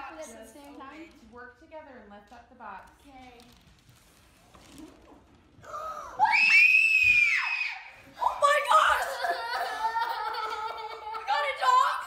box. at the same time? Work together and lift up the box. Okay. Oh my gosh! I got a dog!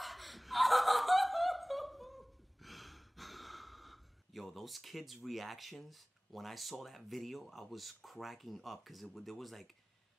Yo, those kids' reactions when I saw that video, I was cracking up because it there was like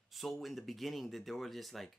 so in the beginning that they were just like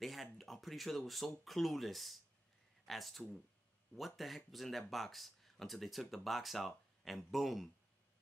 they had. I'm pretty sure they were so clueless as to what the heck was in that box until they took the box out and boom,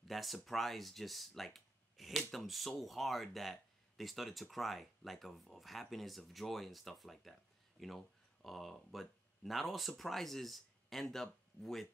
that surprise just like hit them so hard that they started to cry like of, of happiness of joy and stuff like that you know? Uh, but not all surprises end up with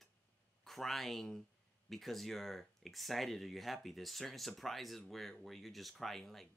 crying because you're excited or you're happy. There's certain surprises where where you're just crying like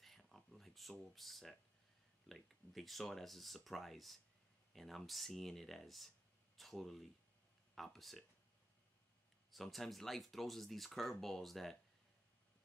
damn i'm like so upset. Like they saw it as a surprise and i'm seeing it as totally opposite. Sometimes life throws us these curveballs that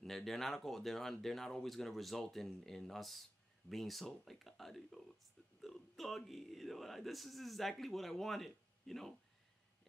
they're, not go they're they're not always gonna result in in us being so like God, you know, it's the little doggy, you know, I, this is exactly what I wanted, you know,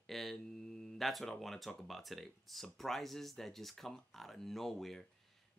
and that's what I want to talk about today. Surprises that just come out of nowhere,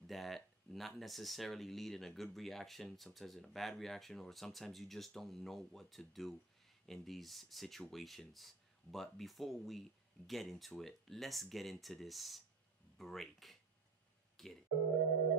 that not necessarily lead in a good reaction, sometimes in a bad reaction, or sometimes you just don't know what to do in these situations. But before we get into it, let's get into this break. Get it.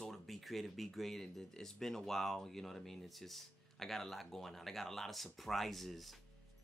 Episode of Be Creative, Be Great. And it, it's been a while, you know what I mean? It's just, I got a lot going on. I got a lot of surprises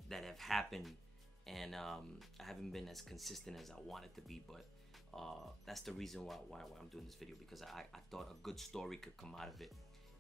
that have happened. And um, I haven't been as consistent as I wanted to be, but uh, that's the reason why, why, why I'm doing this video because I, I thought a good story could come out of it.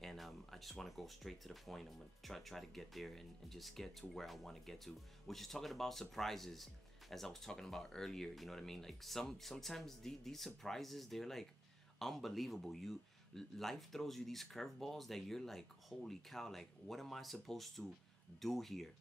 And um, I just want to go straight to the point. I'm gonna try try to get there and, and just get to where I want to get to, which is talking about surprises, as I was talking about earlier. You know what I mean? Like some sometimes the, these surprises they're like unbelievable. You life throws you these curveballs that you're like, holy cow! Like what am I supposed to do here?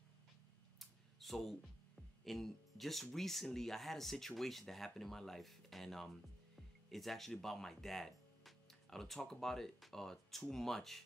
So, in just recently, I had a situation that happened in my life, and um, it's actually about my dad. I don't talk about it uh, too much,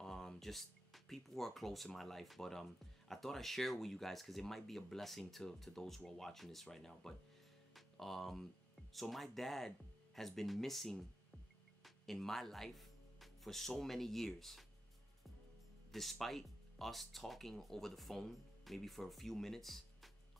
um, just people who are close in my life. But um, I thought I'd share it with you guys because it might be a blessing to to those who are watching this right now. But um, so my dad has been missing in my life for so many years. Despite us talking over the phone, maybe for a few minutes,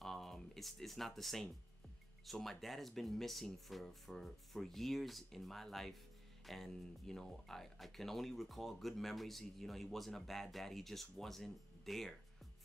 um, it's it's not the same. So my dad has been missing for for for years in my life, and you know I I can only recall good memories. He, you know he wasn't a bad dad. He just wasn't there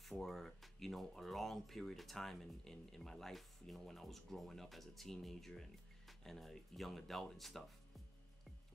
for you know a long period of time in in, in my life. You know when I was growing up as a teenager and and a young adult and stuff.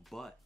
But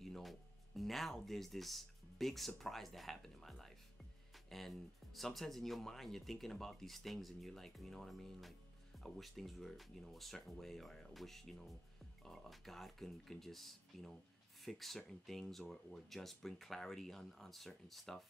you know now there's this big surprise that happened in my life. And sometimes in your mind you're thinking about these things and you're like you know what i mean? Like i wish things were you know a certain way or i wish you know uh, god can can just you know fix certain things or or just bring clarity on on certain stuff.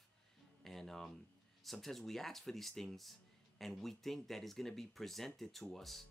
And um sometimes we ask for these things and we think that it's going to be presented to us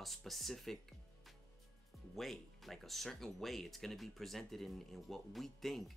a specific way like a certain way it's going to be presented in in what we think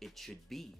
it should be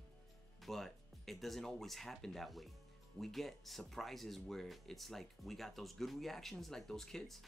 but it doesn't always happen that way. We get surprises where it's like we got those good reactions like those kids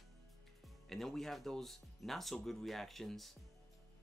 and then we have those not so good reactions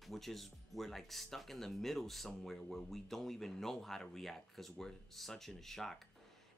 which is we're like stuck in the middle somewhere where we don't even know how to react because we're such in a shock.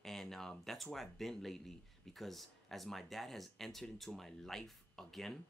And um, that's where i've been lately because as my dad has entered into my life again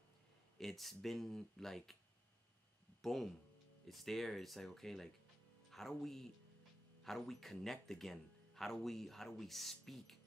it's been like boom. It's there. It's like okay like how do we how do we connect again? How do we how do we speak?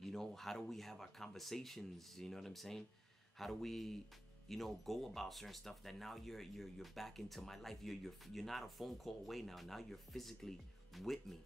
You know how do we have our conversations? You know what i'm saying? How do we you know go about certain stuff that now you're you're you're back into my life. You're you're you're not a phone call away now. Now you're physically with me.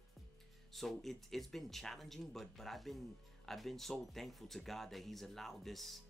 So it it's been challenging but but i've been I've been so thankful to God that He's allowed this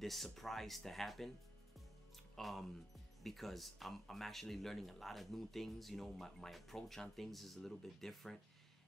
this surprise to happen. Um, because I'm I'm actually learning a lot of new things. You know, my, my approach on things is a little bit different.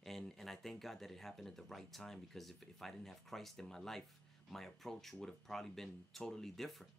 And and I thank God that it happened at the right time because if, if I didn't have Christ in my life, my approach would have probably been totally different.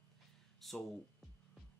So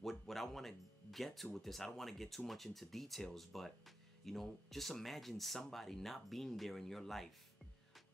what what I want to get to with this, I don't want to get too much into details, but you know, just imagine somebody not being there in your life,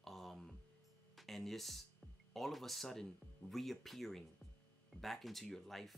um, and just all of a sudden reappearing back into your life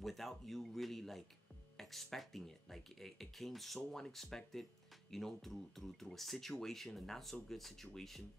without you really like expecting it. Like it, it came so unexpected, you know, through through through a situation, a not so good situation,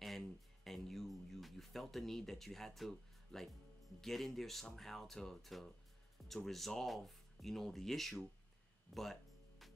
and and you you you felt the need that you had to like get in there somehow to to to resolve you know the issue. But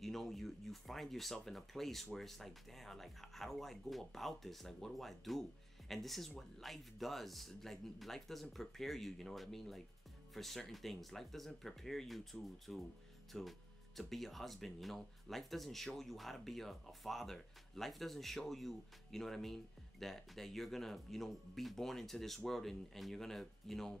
you know you you find yourself in a place where it's like damn like how, how do i go about this? Like what do i do? And this is what life does. Like life doesn't prepare you you know what i mean? Like for certain things. Life doesn't prepare you to to to to be a husband you know? Life doesn't show you how to be a, a father. Life doesn't show you you know what i mean that that you're gonna you know be born into this world and and you're gonna you know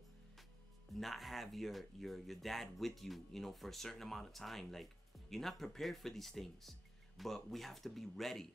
not have your your your dad with you you know for a certain amount of time. Like you're not prepared for these things but we have to be ready.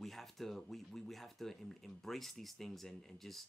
We have to we we, we have to em- embrace these things and and just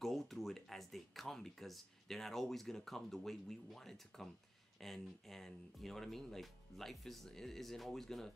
go through it as they come because they're not always gonna come the way we want it to come. And and you know what i mean? Like life is isn't always gonna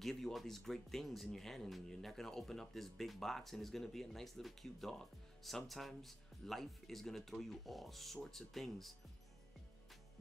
give you all these great things in your hand and you're not gonna open up this big box and it's gonna be a nice little cute dog. Sometimes life is gonna throw you all sorts of things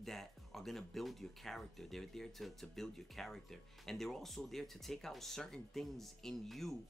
that are gonna build your character. They're there to, to build your character. And they're also there to take out certain things in you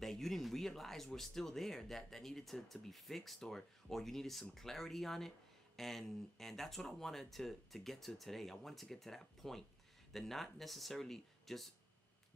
that you didn't realize were still there that, that needed to, to be fixed or or you needed some clarity on it. And and that's what i wanted to to get to today. I wanted to get to that point that not necessarily just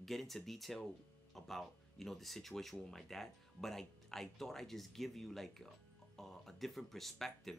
get into detail about you know the situation with my dad but i i thought I'd just give you like a, a, a different perspective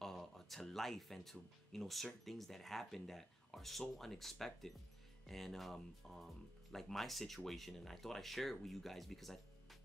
uh, to life and to you know certain things that happen that are so unexpected. And um, um, like my situation and i thought i share it with you guys because i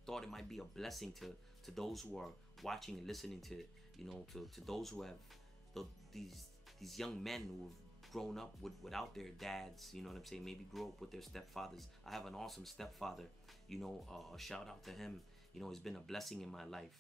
thought it might be a blessing to to those who are watching and listening to you know to, to those who have the, these these young men who have grown up with, without their dads you know what i'm saying? Maybe grow up with their stepfathers. I have an awesome stepfather you know uh, a shout out to him. You know it's been a blessing in my life.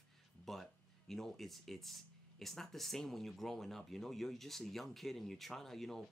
But you know it's it's it's not the same when you're growing up you know? You're just a young kid and you're trying to you know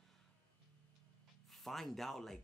find out like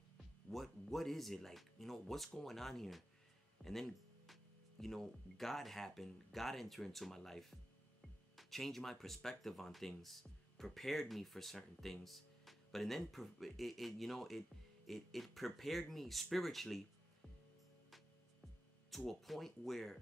what what is it? Like you know what's going on here? And then you know god happened god entered into my life changed my perspective on things prepared me for certain things. But and then it, it you know it it it prepared me spiritually to a point where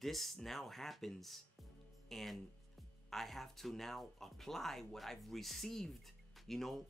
this now happens and I have to now apply what I've received, you know,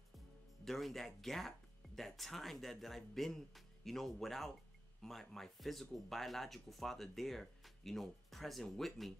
during that gap, that time that, that I've been, you know, without my, my physical biological father there, you know, present with me.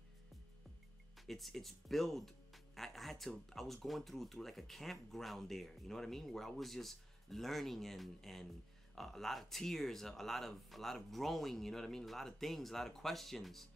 It's it's build I, I had to I was going through through like a campground there, you know what I mean? Where I was just learning and and uh, a lot of tears, a, a lot of a lot of growing, you know what I mean? A lot of things, a lot of questions.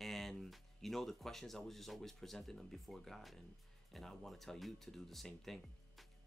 And you know the questions I was just always presenting them before God and and I want to tell you to do the same thing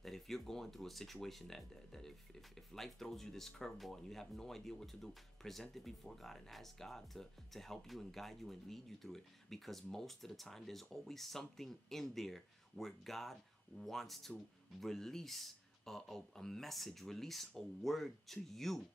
that if you're going through a situation that that, that if, if, if life throws you this curveball and you have no idea what to do present it before God and ask God to to help you and guide you and lead you through it. Because most of the time there's always something in there where God wants to release a, a, a message release a word to you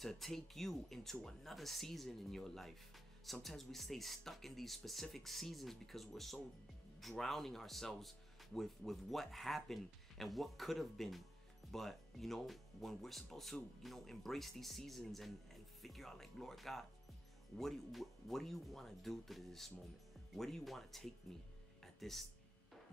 to take you into another season in your life. Sometimes we stay stuck in these specific seasons because we're so drowning ourselves with with what happened and what could have been. But you know, when we're supposed to, you know, embrace these seasons and and figure out like, Lord God, what do you what do you want to do through this moment? Where do you want to take me at this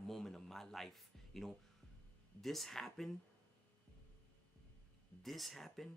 moment of my life? You know, this happened. This happened.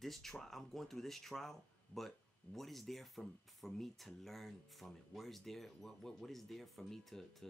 This trial, I'm going through this trial, but what is there for for me to learn from it? Where is there what what, what is there for me to to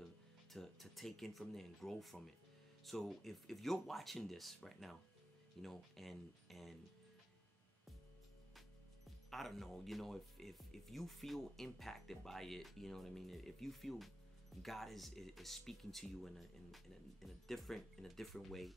to to take in from there and grow from it? So if if you're watching this right now, you know, and and I don't know, you know, if if if you feel impacted by it, you know what I mean. If you feel God is is, speaking to you in a in, in a in a different in a different way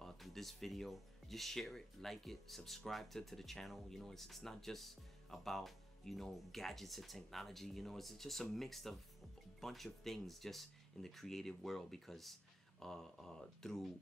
uh, through this video, just share it, like it, subscribe to, to the channel. You know, it's it's not just about you know gadgets and technology. You know, it's just a mix of a bunch of things just in the creative world because uh, uh, through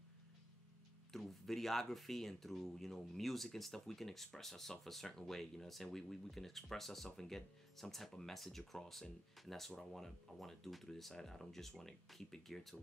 through videography and through you know music and stuff we can express ourselves a certain way you know i'm saying? We, we, we can express ourselves and get some type of message across and and that's what i want to i want to do through this. I, I don't just want to keep it geared to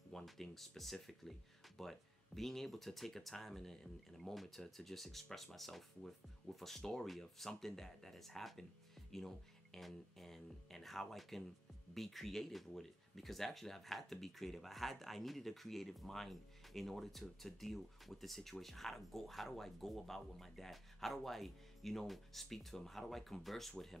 one thing specifically but being able to take a time and a, a moment to, to just express myself with with a story of something that that has happened you know and and and how i can be creative with it because actually I've had to be creative. I had I needed a creative mind in order to to deal with the situation. How to go how do I go about with my dad? How do I, you know, speak to him? How do I converse with him?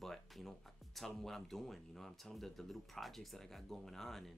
But, you know, I tell him what I'm doing, you know, I'm telling him the, the little projects that I got going on and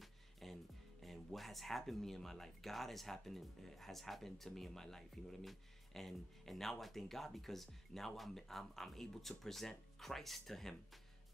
what has happened to me in my life. God has happened uh, has happened to me in my life, you know what I mean? And and now I thank God because now I'm I'm I'm able to present Christ to him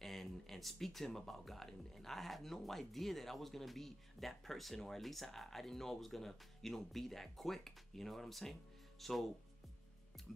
and and speak to him about God. And, and I had no idea that I was gonna be that person, or at least I, I didn't know I was gonna, you know, be that quick. You know what I'm saying? So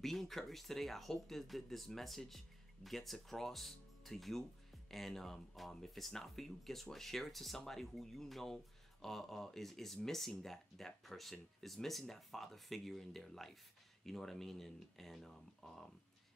be encouraged today. I hope that, that this message gets across to you. And um, um, if it's not for you, guess what? Share it to somebody who you know uh, uh, is is missing that that person, is missing that father figure in their life. You know what I mean? And and um, um,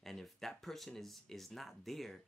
and if that person is is not there,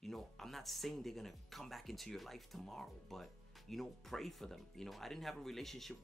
you know, I'm not saying they're gonna come back into your life tomorrow, but you know, pray for them. You know, I didn't have a relationship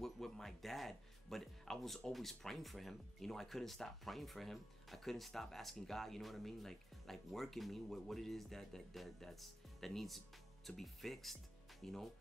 with, with my dad, but I was always praying for him. You know, I couldn't stop praying for him. I couldn't stop asking God, you know what I mean? Like like work in me what, what it is that, that that that's that needs to be fixed, you know?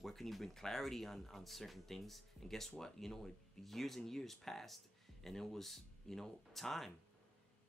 Where can you bring clarity on on certain things? And guess what? You know, it, years and years passed and it was, you know, time.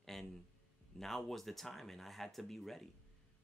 And now was the time and I had to be ready.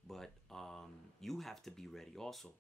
But um, you have to be ready also.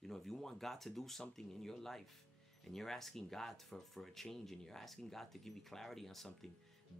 You know, if you want God to do something in your life and you're asking God for, for a change and you're asking God to give you clarity on something,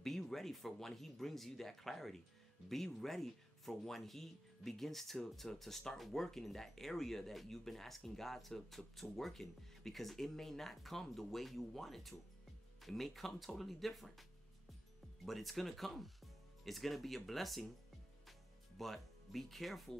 be ready for when He brings you that clarity. Be ready for when He begins to, to, to start working in that area that you've been asking God to, to, to work in. Because it may not come the way you want it to. It may come totally different, but it's going to come. It's going to be a blessing, but be careful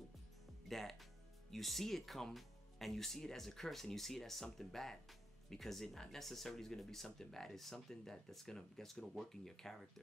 that you see it come and you see it as a curse and you see it as something bad. Because it not necessarily is going to be something bad. It's something that that's going to that's going to work in your character.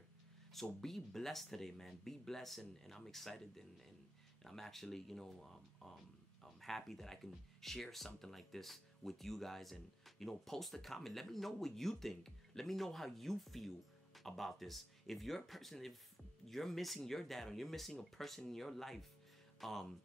So be blessed today man. Be blessed and, and i'm excited and, and, and i'm actually you know um, um, i'm happy that i can share something like this with you guys and you know post a comment let me know what you think let me know how you feel about this if you're a person if you're missing your dad or you're missing a person in your life um,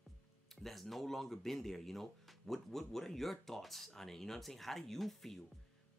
that's no longer been there, you know, what, what what are your thoughts on it? You know what I'm saying? How do you feel?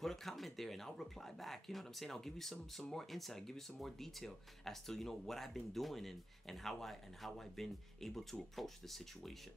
Put a comment there and I'll reply back. You know what I'm saying? I'll give you some some more insight, I'll give you some more detail as to you know what I've been doing and and how I and how I've been able to approach the situation.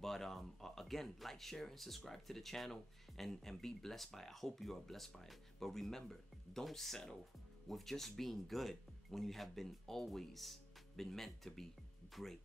But um, again, like, share, and subscribe to the channel, and and be blessed by it. I hope you are blessed by it. But remember, don't settle with just being good when you have been always been meant to be great.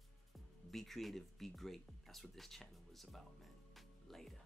Be creative, be great. That's what this channel was about, man. Later.